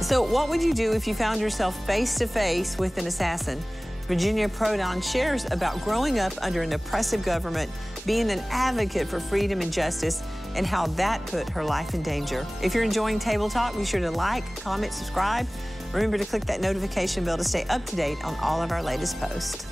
So, what would you do if you found yourself face to face with an assassin? Virginia Prodan shares about growing up under an oppressive government, being an advocate for freedom and justice, and how that put her life in danger. If you're enjoying Table Talk, be sure to like, comment, subscribe. Remember to click that notification bell to stay up to date on all of our latest posts.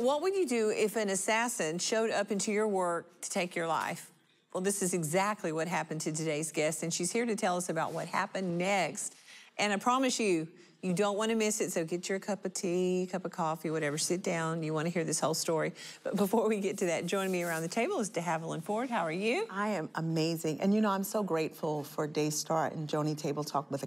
What would you do if an assassin showed up into your work to take your life? Well, this is exactly what happened to today's guest, and she's here to tell us about what happened next. And I promise you, you don't want to miss it, so get your cup of tea, cup of coffee, whatever. Sit down. You want to hear this whole story. But before we get to that, joining me around the table is De Havilland Ford. How are you? I am amazing. And you know, I'm so grateful for Daystar and Joni Table Talk with the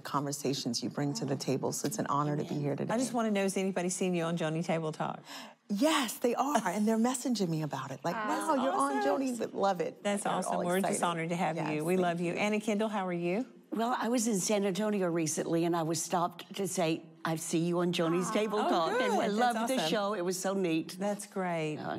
conversations you bring to the oh, table. So it's an honor to be here today. I just want to know, has anybody seen you on Joni Table Talk? Yes, they are. and they're messaging me about it. Like, wow, you're on Joni, but love it. That's They're awesome. We're just honored to have Yes, you. We love you. Anna Kendall, how are you? Well, I was in San Antonio recently and I was stopped to say, I see you on Joni's Table Oh, Talk. And I good. loved That's the show. It was so neat. That's great. Uh,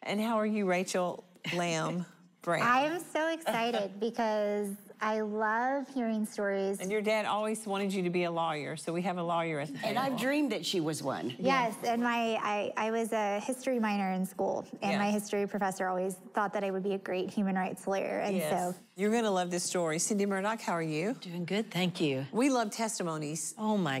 And how are you, Rachel Lamb Brown? I am so excited because I love hearing stories. and your dad always wanted you to be a lawyer, so we have a lawyer at the table. and I've dreamed that she was one. Yes, and my I, I was a history minor in school, and my history professor always thought that I would be a great human rights lawyer, and Yes. so You're going to love this story. Cindy Murdoch, how are you? Doing good, thank you. We love testimonies. Oh my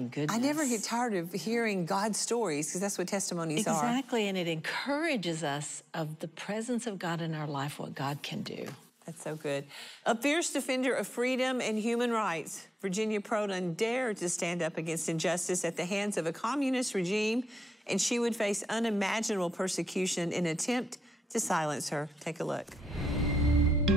goodness. I never get tired of hearing God's stories because that's what testimonies are. Exactly, and it encourages us of the presence of God in our life, what God can do. That's so good. A fierce defender of freedom and human rights, Virginia Prodan dared to stand up against injustice at the hands of a communist regime, and she would face unimaginable persecution in an attempt to silence her. Take a look.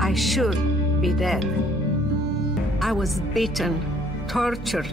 I should be dead. I was beaten, tortured.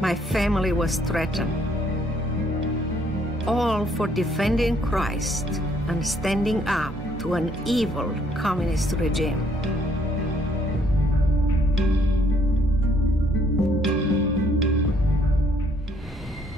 My family was threatened. All for defending Christ and standing up to an evil communist regime.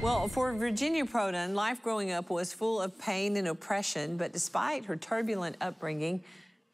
Well, for Virginia Prodan, life growing up was full of pain and oppression, but despite her turbulent upbringing,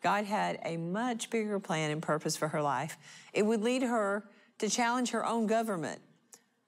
God had a much bigger plan and purpose for her life. It would lead her to challenge her own government,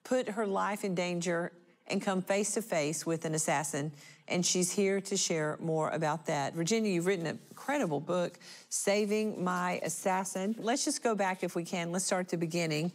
put her life in danger, and come face to face with an assassin. And she's here to share more about that. Virginia, you've written an incredible book, Saving My Assassin. Let's just go back if we can. Let's start at the beginning.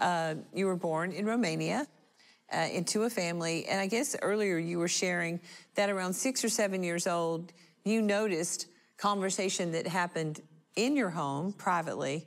Uh, you were born in Romania uh, into a family. And I guess earlier you were sharing that around six or seven years old, you noticed conversation that happened in your home privately,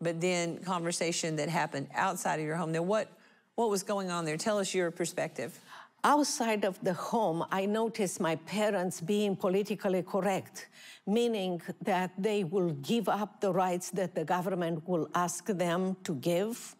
but then conversation that happened outside of your home. Now, what what was going on there? Tell us your perspective. Outside of the home, I noticed my parents being politically correct, meaning that they will give up the rights that the government will ask them to give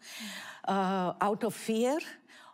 uh, out of fear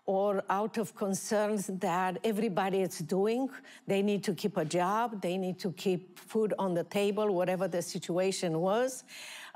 or out of concerns that everybody is doing. They need to keep a job, they need to keep food on the table, whatever the situation was.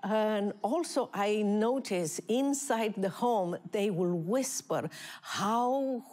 And also, I notice inside the home, they will whisper how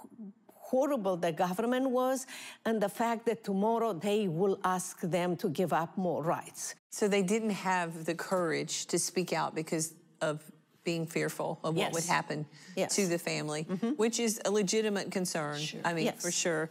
horrible the government was and the fact that tomorrow they will ask them to give up more rights. So they didn't have the courage to speak out because of being fearful of what would happen Yes. to the family, which is a legitimate concern. I mean, for sure.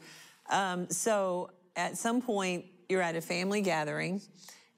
Um, so at some point, you're at a family gathering.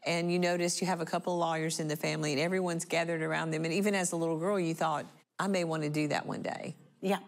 And you notice you have a couple of lawyers in the family, and everyone's gathered around them. And even as a little girl, you thought, I may want to do that one day. Yeah,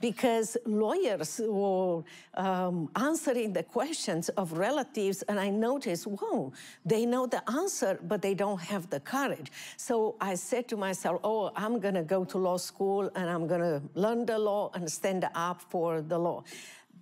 because lawyers were um, answering the questions of relatives, and I noticed, whoa, they know the answer, but they don't have the courage. So I said to myself, oh, I'm gonna go to law school and I'm gonna learn the law and stand up for the law.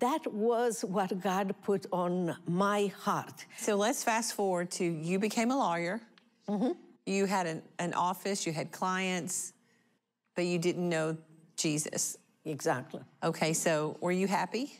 That was what God put on my heart. So let's fast forward to you became a lawyer. You had an, an office, you had clients. but you didn't know Jesus. Exactly. Okay, so were you happy?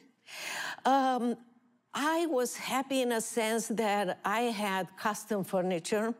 Um, I was happy in a sense that I had custom furniture.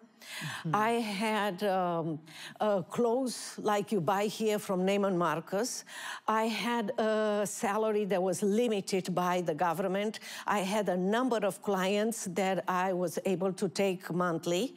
Mm-hmm. I had um, uh, clothes like you buy here from Neiman Marcus. I had a salary that was limited by the government. I had a number of clients that I was able to take monthly.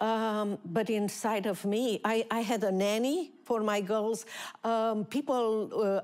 Um, but inside of me, I, I had a nanny for my girls. Um, people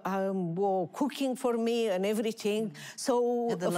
uh, um, were cooking for me and everything. So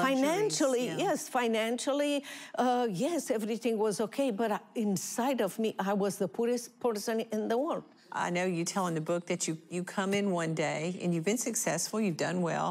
financially, yeah. yes, financially, uh, yes, everything was okay. But uh, inside of me, I was the poorest person in the world. I know you tell in the book that you, you come in one day and you've been successful, you've done well,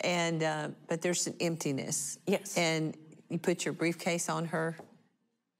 and uh, but there's an emptiness. Yes. And you put your briefcase on her,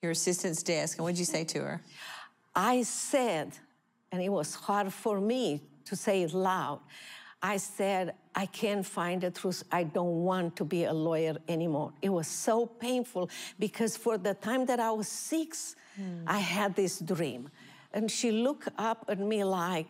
your assistant's desk, and what did you say to her? I said, and it was hard for me to say it loud. I said, I can't find the truth. I don't want to be a lawyer anymore. It was so painful because for the time that I was six, mm. I had this dream. And she looked up at me like,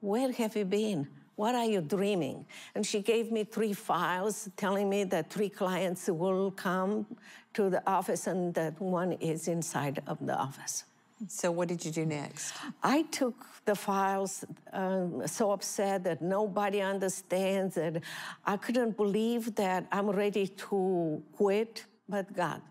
Where have you been? What are you dreaming? And she gave me three files telling me that three clients will come to the office and that one is inside of the office. So what did you do next? I took the files, um, so upset that nobody understands, and I couldn't believe that I'm ready to quit, but God.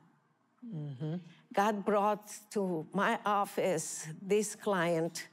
Mm-hmm. God brought to my office this client.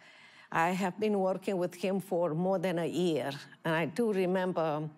I have been working with him for more than a year, and I do remember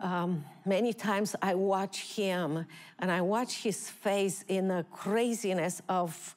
um, many times I watch him and I watch his face in the craziness of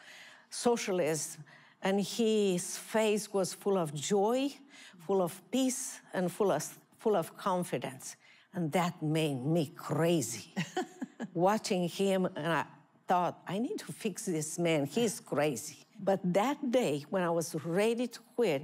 socialism, and his face was full of joy, full of peace, and full of, full of confidence. And that made me crazy. Watching him, and I thought, I need to fix this man. He's crazy. But that day, when I was ready to quit,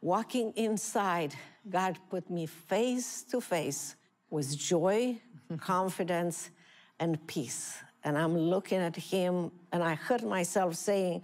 walking inside, God put me face to face with joy, confidence, and peace and I'm looking at him, and I heard myself saying,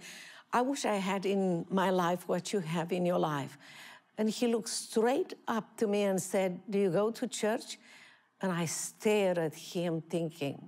I wish I had in my life what you have in your life. And he looked straight up to me and said, Do you go to church? And I stared at him thinking,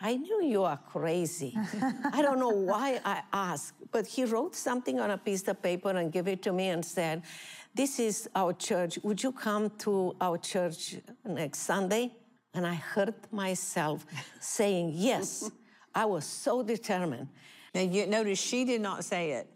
I knew you are crazy. I don't know why I asked, but he wrote something on a piece of paper and gave it to me and said, This is our church. Would you come to our church next Sunday? And I heard myself saying yes. I was so determined. Now, you notice she did not say it.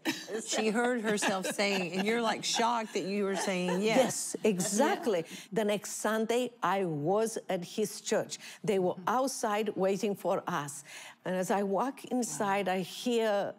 She heard herself saying, and you're like shocked that you were saying yes. Yes, exactly. Yeah. The next Sunday, I was at his church. They were outside waiting for us. And as I walk inside, I hear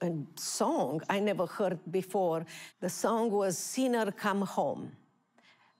a song I never heard before. The song was Sinner Come Home.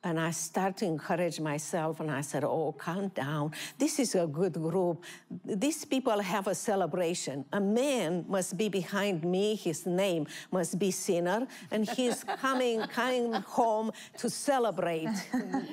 And I started to encourage myself, and I said, Oh, calm down. This is a good group. These people have a celebration. A man must be behind me. His name must be Sinner, and he's coming, coming home to celebrate,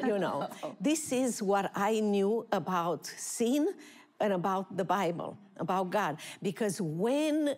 you know. Oh. This is what I knew about sin and about the Bible, about God. Because when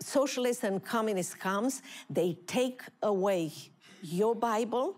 socialists and communists comes, they take away your Bible,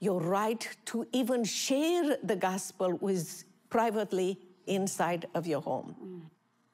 your right to even share the gospel with privately inside of your home. Mm.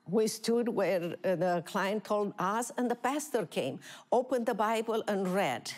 We stood where uh, the client told us, and the pastor came, opened the Bible, and read.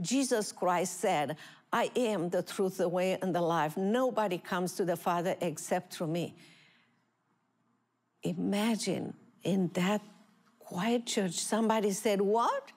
Jesus Christ said, I am the truth, the way, and the life. Nobody comes to the Father except through me. Imagine in that quiet church, somebody said, What?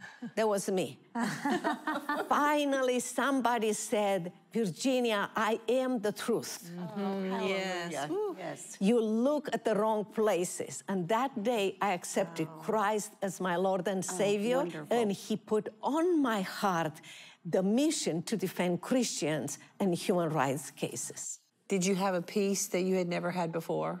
That was me. Finally, somebody said, Virginia, I am the truth. Mm-hmm. Oh, yes. yes. You look at the wrong places. And that day, I accepted oh. Christ as my Lord and oh, Savior. Oh, and He put on my heart the mission to defend Christians and human rights cases. Did you have a peace that you had never had before?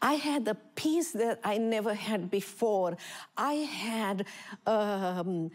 I had a peace that I never had before. I had, um,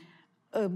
uh,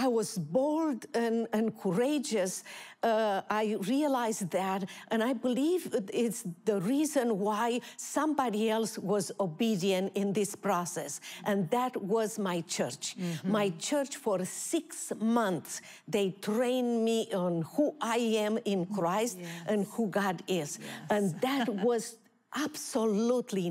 I was bold and, and courageous. Uh, I realized that, and I believe it's the reason why somebody else was obedient in this process, and that was my church. Mm-hmm. My church, for six months, they trained me on who I am in Christ yes. and who God is. Yes. And that was absolutely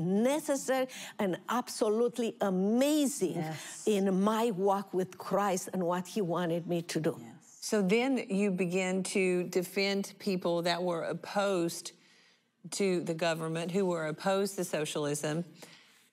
necessary and absolutely amazing yes. in my walk with Christ and what He wanted me to do. Yes. So then you begin to defend people that were opposed to the government, who were opposed to socialism.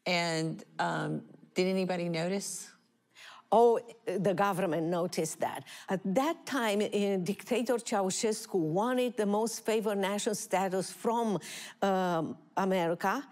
And um, did anybody notice? Oh, the government noticed that. At that time, uh, dictator Ceausescu wanted the most favored national status from um, America.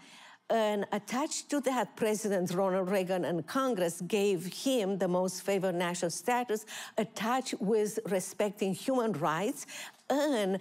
And attached to that, President Ronald Reagan and Congress gave him the most favored national status, attached with respecting human rights and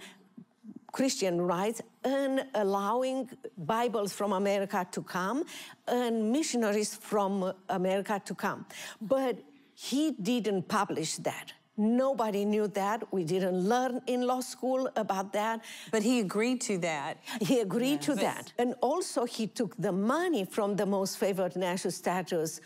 Christian rights and allowing Bibles from America to come and missionaries from America to come. But he didn't publish that. Nobody knew that. We didn't learn in law school about that. But he agreed to that. He agreed yeah. to that. And also, he took the money from the most favored national status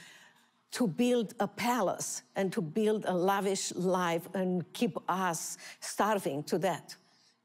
to build a palace and to build a lavish life and keep us starving to that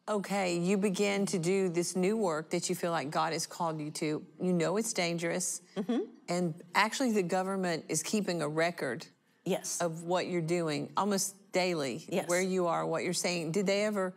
okay, you begin to do this new work that you feel like God has called you to. You know it's dangerous. Mm-hmm. And actually, the government is keeping a record yes. of what you're doing almost daily, yes. where you are, what you're saying. Did they ever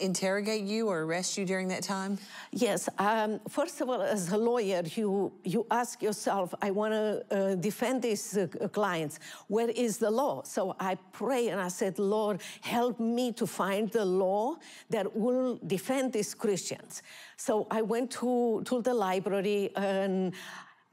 interrogate you or arrest you during that time? Yes. Um, first of all, as a lawyer, you, you ask yourself, I want to uh, defend these uh, clients. Where is the law? So I pray and I said, Lord, help me to find the law that will defend these Christians. So I went to, to the library and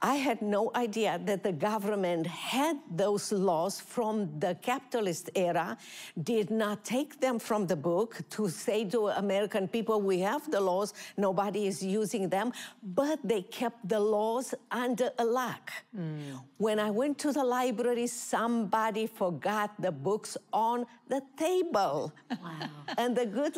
I had no idea that the government had those laws from the capitalist era, did not take them from the book to say to American people, we have the laws, nobody is using them, but they kept the laws under a lock. Mm. When I went to the library, somebody forgot the books on the table. Wow. and the good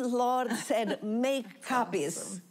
Lord said, make copies. Awesome.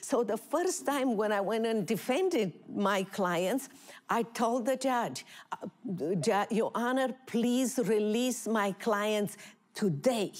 So the first time when I went and defended my clients, I told the judge, uh, Your Honor, please release my clients today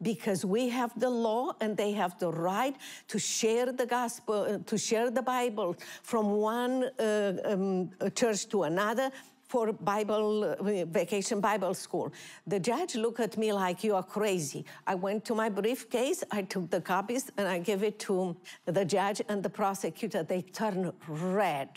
because we have the law and they have the right to share the gospel, uh, to share the Bible from one uh, um, church to another, for Bible, uh, vacation Bible school. The judge looked at me like, you are crazy. I went to my briefcase, I took the copies and I gave it to the judge and the prosecutor. They turned red.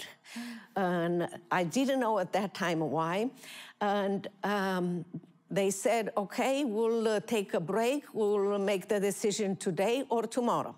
And I didn't know at that time why. And um, they said, okay, we'll uh, take a break. We'll make the decision today or tomorrow.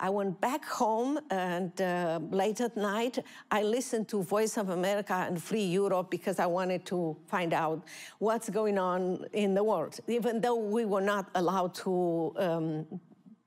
I went back home and uh, late at night, I listened to Voice of America and Free Europe because I wanted to find out what's going on in the world, even though we were not allowed to. Um,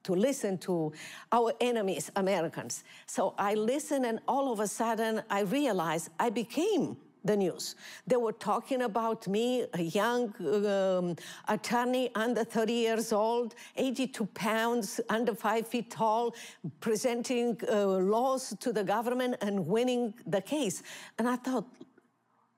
to listen to our enemies, Americans. So I listened, and all of a sudden, I realized I became the news. They were talking about me, a young um, attorney under 30 years old, 82 pounds, under five feet tall, presenting uh, laws to the government and winning the case. And I thought,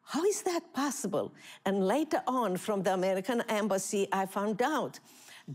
how is that possible? And later on, from the American embassy, I found out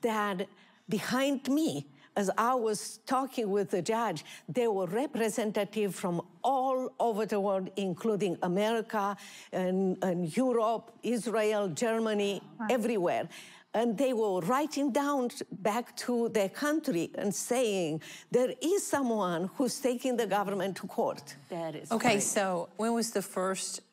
that behind me, as I was talking with the judge, there were representatives from all over the world, including America and, and Europe, Israel, Germany, wow. everywhere. And they were writing down back to their country and saying, there is someone who's taking the government to court. That is Okay, great. so when was the first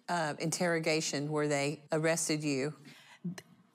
uh, interrogation where they arrested you?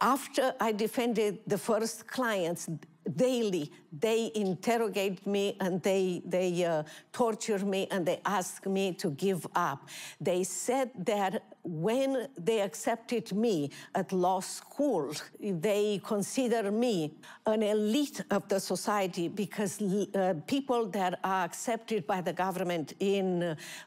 After I defended the first clients, daily they interrogate me and they, they uh, torture me and they ask me to give up. They said that when they accepted me at law school, they consider me an elite of the society because uh, people that are accepted by the government in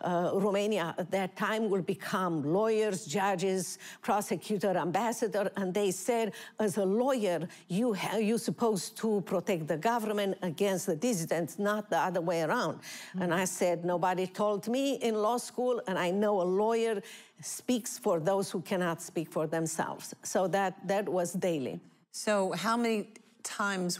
uh, Romania at that time will become lawyers, judges, prosecutor, ambassador, and they said, as a lawyer, you you're supposed to protect the government against the dissidents, not the other way around. Mm -hmm. And I said, nobody told me in law school, and I know a lawyer speaks for those who cannot speak for themselves. So that, that was daily. So how many times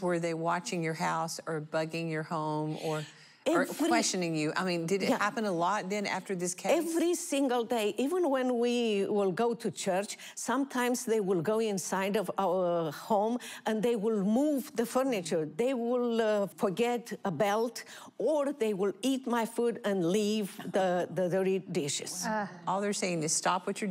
were they watching your house or bugging your home or Every, or questioning you. I mean, did it yeah. happen a lot then after this case? Every single day, even when we will go to church, sometimes they will go inside of our home and they will move the furniture. They will uh, forget a belt or they will eat my food and leave the, the dirty dishes. Uh. All they're saying is stop what you're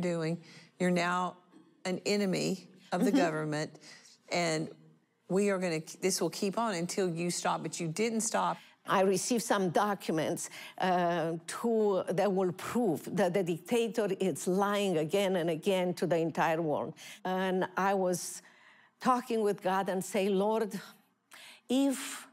doing. You're now an enemy of the mm -hmm. government and we are going to, this will keep on until you stop, but you didn't stop. I received some documents uh, to, that will prove that the dictator is lying again and again to the entire world. And I was talking with God and say, Lord, if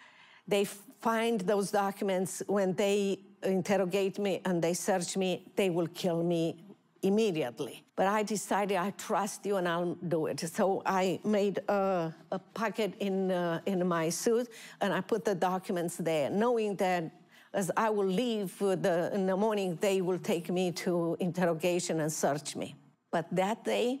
they find those documents when they interrogate me and they search me, they will kill me immediately. But I decided I trust you and I'll do it. So I made a, a pocket in, uh, in my suit and I put the documents there, knowing that as I will leave the, in the morning, they will take me to interrogation and search me. But that day,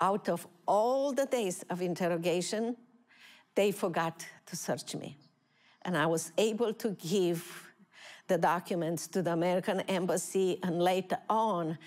out of all the days of interrogation, they forgot to search me. And I was able to give the documents to the American embassy and later on,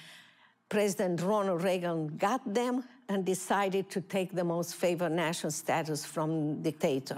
President Ronald Reagan got them and decided to take the most favored nation status from dictator.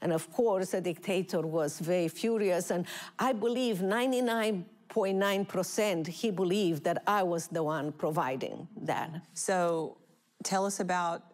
And of course, the dictator was very furious, and I believe 99.9% he believed that I was the one providing that. So tell us about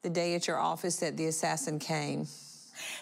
the day at your office that the assassin came.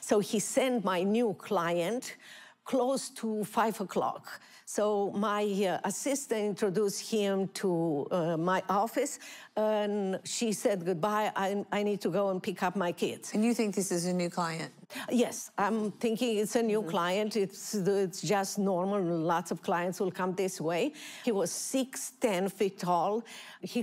So he sent my new client close to five o'clock. So my uh, assistant introduced him to uh, my office, and she said goodbye. I, I need to go and pick up my kids. And you think this is a new client? Yes, I'm thinking it's a new mm -hmm. client. It's, it's just normal. Lots of clients will come this way. He was six ten feet tall. He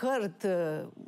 heard uh,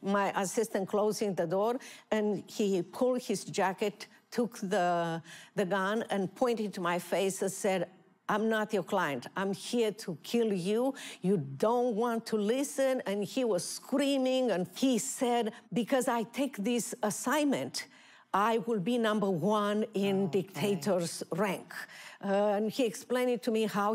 my assistant closing the door, and he pulled his jacket took the, the gun and pointed to my face and said, I'm not your client. I'm here to kill you. You don't want to listen. And he was screaming and he said, because I take this assignment, I will be number one in okay. dictator's rank. Uh, and he explained it to me how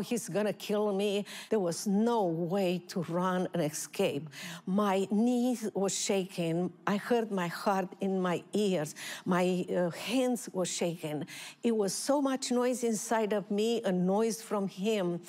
he's gonna kill me. There was no way to run and escape. My knees was shaking. I heard my heart in my ears. My uh, hands were shaking. It was so much noise inside of me, a noise from him.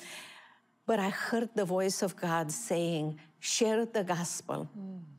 But I heard the voice of God saying, share the gospel. Mm.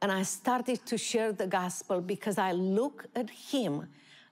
And I started to share the gospel because I look at him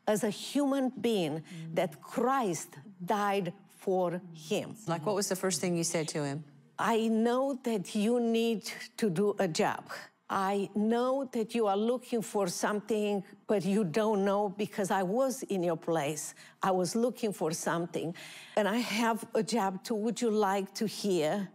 as a human being that Christ died for him. Like, what was the first thing you said to him? I know that you need to do a job. I know that you are looking for something, but you don't know because I was in your place. I was looking for something, and I have a job too. Would you like to hear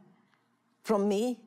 from me?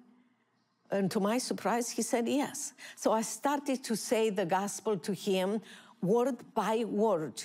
And to my surprise, he said yes. So I started to say the gospel to him word by word.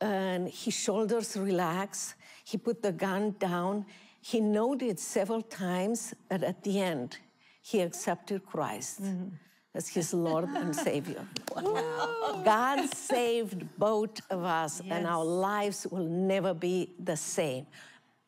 And his shoulders relaxed. He put the gun down. He noted several times that at the end, he accepted Christ. Mm -hmm as his Lord and Savior. Wow. God saved both of us, yes. and our lives will never be the same.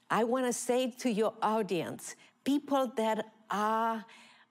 I want to say to your audience people that are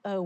uh,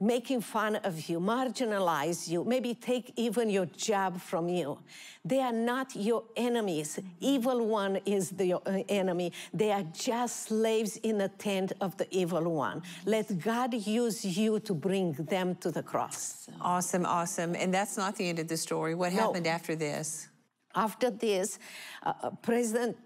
making fun of you, marginalize you, maybe take even your job from you. They are not your enemies. Evil one is the uh, enemy. They are just slaves in the tent of the evil one. Let God use you to bring them to the cross. Awesome, awesome. And that's not the end of the story. What happened no. after this? After this, uh, uh, President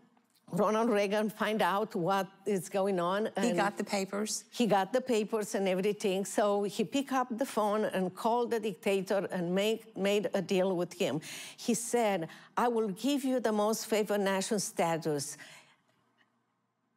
Ronald Reagan find out what is going on. He got the papers. he got the papers and everything. So he picked up the phone and called the dictator and make, made a deal with him. He said, I will give you the most favored nation status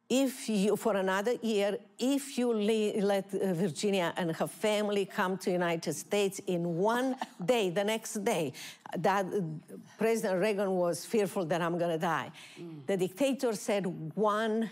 if you, for another year, if you le- let uh, Virginia and her family come to United States in one day, the next day, that uh, President Reagan was fearful that I'm going to die. The dictator said one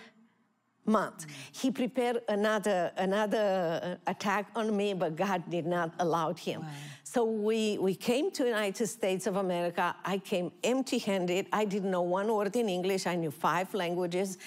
month. He prepared another another uh, attack on me, but God did not allow him. So we, we came to United States of America. I came empty-handed. I didn't know one word in English. I knew five languages.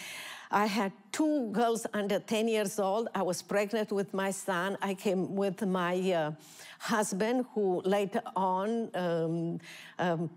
I had two girls under 10 years old. I was pregnant with my son. I came with my uh, husband, who later on um, um,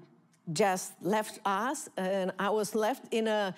just left us, and I was left in a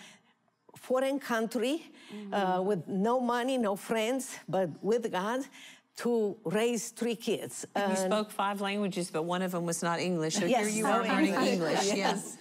foreign country uh, with no money, no friends, but with God to raise three kids. You spoke five languages, but one of them was not English. So here you are learning English. English. Yes. Yes.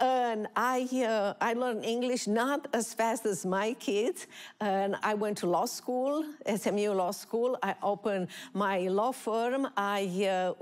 And I, uh, I learned English not as fast as my kids. And I went to law school, SMU Law School. I opened my law firm. I, uh,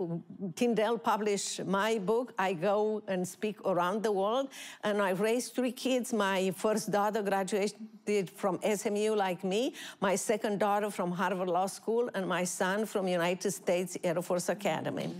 Tyndale published my book. I go and speak around the world. And I raised three kids. My first daughter graduated from SMU like me. My second daughter from Harvard Law School. And my son from United States Air Force Academy.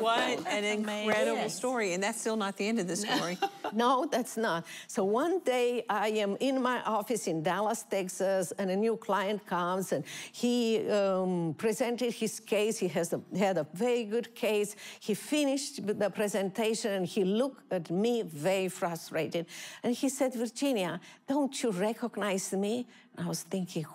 What an incredible story. And that's still not the end of the story. No, that's not. So one day I am in my office in Dallas, Texas, and a new client comes and he um, presented his case. He has a, had a very good case. He finished the presentation and he looked at me very frustrated. And he said, Virginia, don't you recognize me? And I was thinking,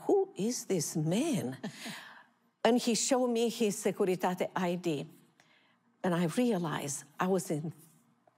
who is this man? and he showed me his Securitate ID. And I realized I was in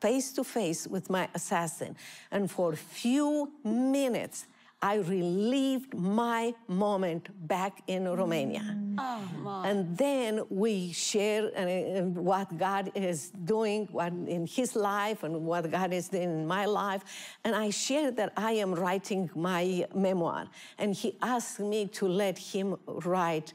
face to face with my assassin. And for a few minutes, I relived my moment back in Romania. Oh, And then we share uh, uh, what God is doing in his life and what God is doing in my life. And I shared that I am writing my memoir. And he asked me to let him write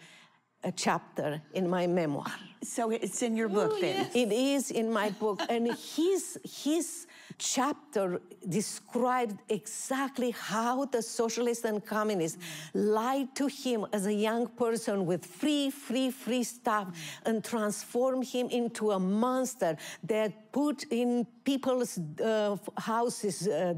a chapter in my memoir. So it's in your book then. It is in my book, and his his chapter described exactly how the socialists and communists lied to him as a young person with free, free, free stuff and transformed him into a monster that put in people's uh, houses uh,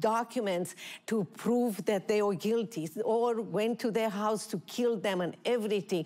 documents to prove that they were guilty, or went to their house to kill them and everything.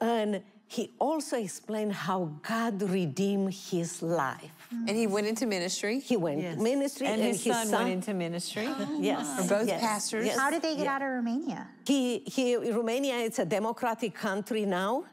And he also explained how God redeemed his life. And he went into ministry. He went Yes. ministry, and his son, went into ministry. yes, Are both yes, pastors? yes. How did they get out of Romania? He, he, Romania is a democratic country now.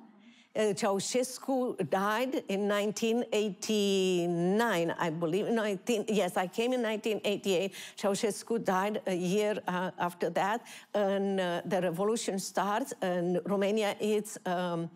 Uh, Ceausescu died in 1989, I believe. 19, yes, I came in 1988. Ceausescu died a year uh, after that, and uh, the revolution starts. And Romania is um,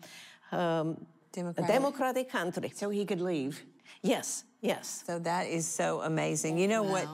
um, a Democratic. democratic country. So he could leave. Yes, yes. So that is so amazing. You know what?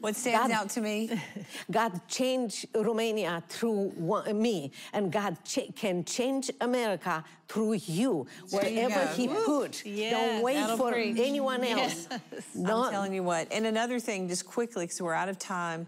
What stands God- out to me? God changed Romania through one, me, and God cha- can change America through you, There you wherever go. He put. Yes, Don't wait for preach. anyone else. I'm telling you what. And another thing, just quickly, because we're out of time,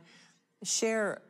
share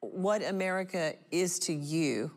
what America is to you,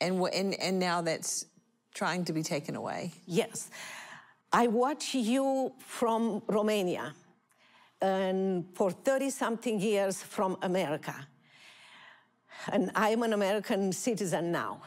and what and, and now that's trying to be taken away. Yes. I watch you from Romania and for 30 something years from America. And I'm an American citizen now.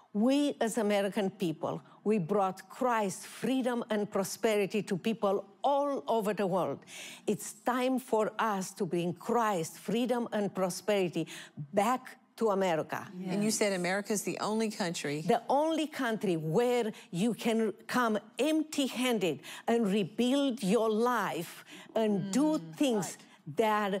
We as American people, we brought Christ, freedom and prosperity to people all over the world. It's time for us to bring Christ, freedom and prosperity back to America. And you said America is the only country. The only country where you can come empty handed and rebuild your life and mm. do things that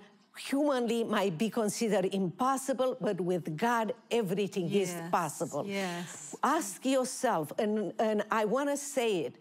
humanly might be considered impossible, but with God, everything is possible. yes. Ask yourself, and, and I want to say it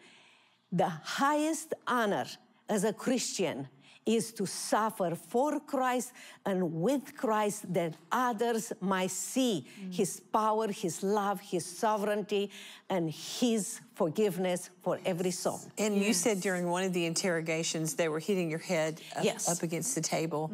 the highest honor as a Christian is to suffer for Christ and with Christ that others might see his power, his love, his sovereignty, and his forgiveness for every soul. And you said during one of the interrogations they were hitting your head up, Yes. up against the table,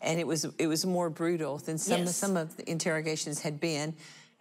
and it was it was more brutal than some Yes. some of the interrogations had been.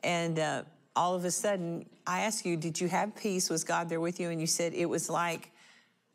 And uh, all of a sudden, I asked you, "Did you have peace? Was God there with you?" And you said it was like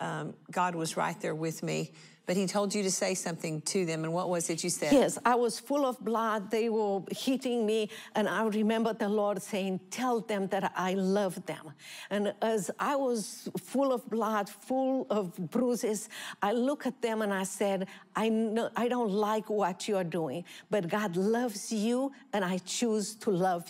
um, God was right there with me. But He told you to say something to them, and what was it you said? Yes, I was full of blood. They were hitting me. And I remember the Lord saying, Tell them that I love them. And as I was full of blood, full of bruises, I look at them and I said, I, know, I don't like what you are doing, but God loves you, and I choose to love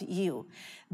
you.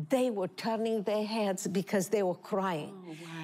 They were turning their heads because they were crying. Oh, wow.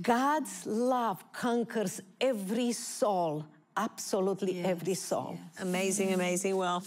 God's love conquers every soul, absolutely every soul. Amazing, amazing. Well,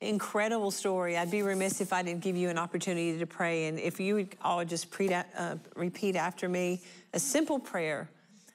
incredible story. I'd be remiss if I didn't give you an opportunity to pray. And if you would all just pre- uh, repeat after me a simple prayer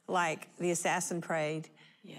like the assassin prayed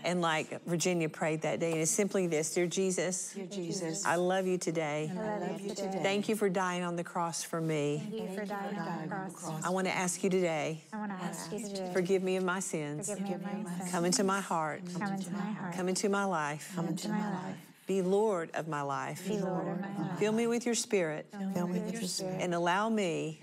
and like Virginia prayed that day. And it's simply this Dear Jesus, Dear Jesus, I love you today. I love you today. Thank you for dying on the cross for me. Thank you for dying on the cross. I want to ask you today, I want to ask you today. forgive me of my sins. Forgive me of my sins. Come into my heart. Come into my heart. Come into my life. Come into my life. Be Lord of my life. Be Lord of my life. Fill me with your spirit Fill me with your spirit. and allow me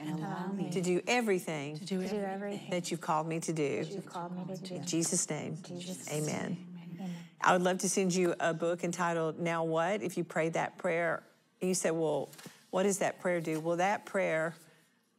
to do everything To do everything that you've called me to do. you've called me to do. In Jesus' name, Jesus' amen. Amen. I would love to send you a book entitled Now What? If you prayed that prayer, you said, Well, what does that prayer do? Well, that prayer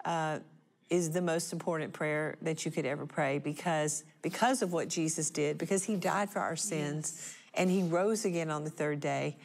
uh, is the most important prayer that you could ever pray because, because of what Jesus did, because he died for our sins and he rose again on the third day.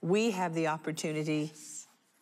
We have the opportunity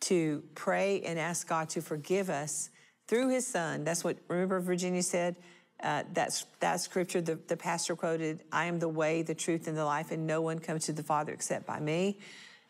to pray and ask God to forgive us through his son. That's what, remember, Virginia said? Uh, that's that scripture the, the pastor quoted I am the way, the truth, and the life, and no one comes to the Father except by me.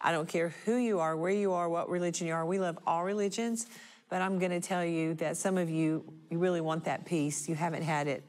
I don't care who you are, where you are, what religion you are. We love all religions, but I'm going to tell you that some of you, you really want that peace. You haven't had it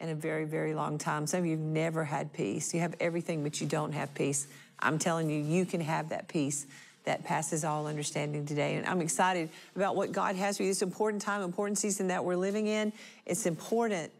in a very, very long time. Some of you have never had peace. You have everything, but you don't have peace. I'm telling you, you can have that peace that passes all understanding today. And I'm excited about what God has for you. This important time, important season that we're living in. It's important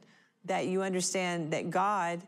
that you understand that God,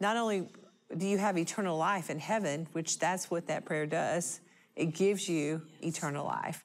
not only do you have eternal life in heaven, which that's what that prayer does, it gives you eternal life.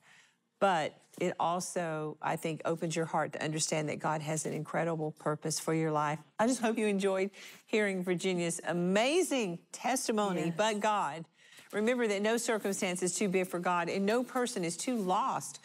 But it also, I think, opens your heart to understand that God has an incredible purpose for your life. I just hope you enjoyed hearing Virginia's amazing testimony, but God. Remember that no circumstance is too big for God, and no person is too lost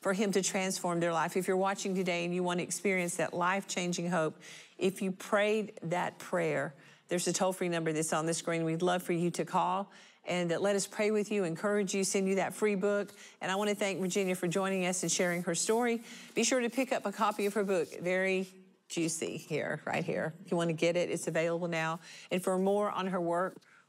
for Him to transform their life. If you're watching today and you want to experience that life changing hope, if you prayed that prayer, there's a toll free number that's on the screen. We'd love for you to call and let us pray with you, encourage you, send you that free book. And I want to thank Virginia for joining us and sharing her story. Be sure to pick up a copy of her book. Very juicy here, right here. If you want to get it, it's available now. And for more on her work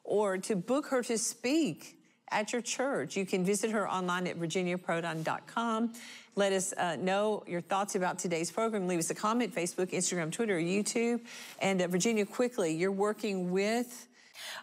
or to book her to speak at your church, you can visit her online at virginiaprodan.com. Let us uh, know your thoughts about today's program. Leave us a comment, Facebook, Instagram, Twitter, YouTube. And uh, Virginia, quickly, you're working with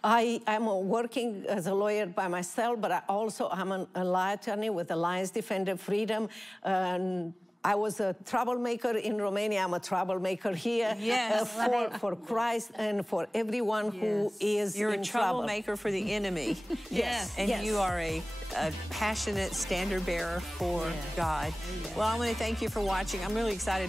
I am uh, working as a lawyer by myself, but I also am an, a law attorney with Alliance Defending Freedom. And I was a troublemaker in Romania. I'm a troublemaker here Yes. uh, for, for Christ and for everyone who is You're a trouble. troublemaker for the enemy. Yes. And yes. you are a, a passionate standard bearer for God. Well, I want to thank you for watching. I'm really excited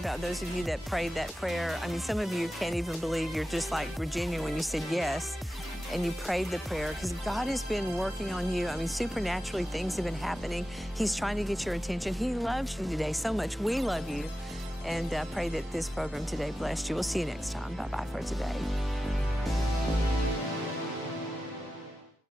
about those of you that prayed that prayer. I mean, some of you can't even believe you're just like Virginia when you said yes and you prayed the prayer because God has been working on you. I mean, supernaturally, things have been happening. He's trying to get your attention. He loves you today so much. We love you. And uh, pray that this program today blessed you. We'll see you next time. Bye bye for today.